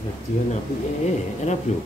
Dia nabu eh era bro.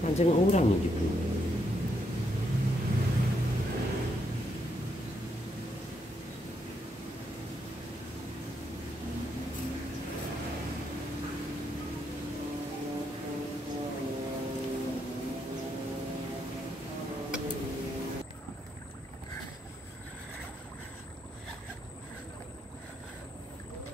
Pancen orang iki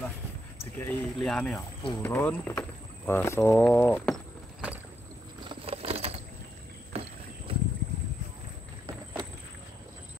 lah. Dikei liane ya. Purun masuk.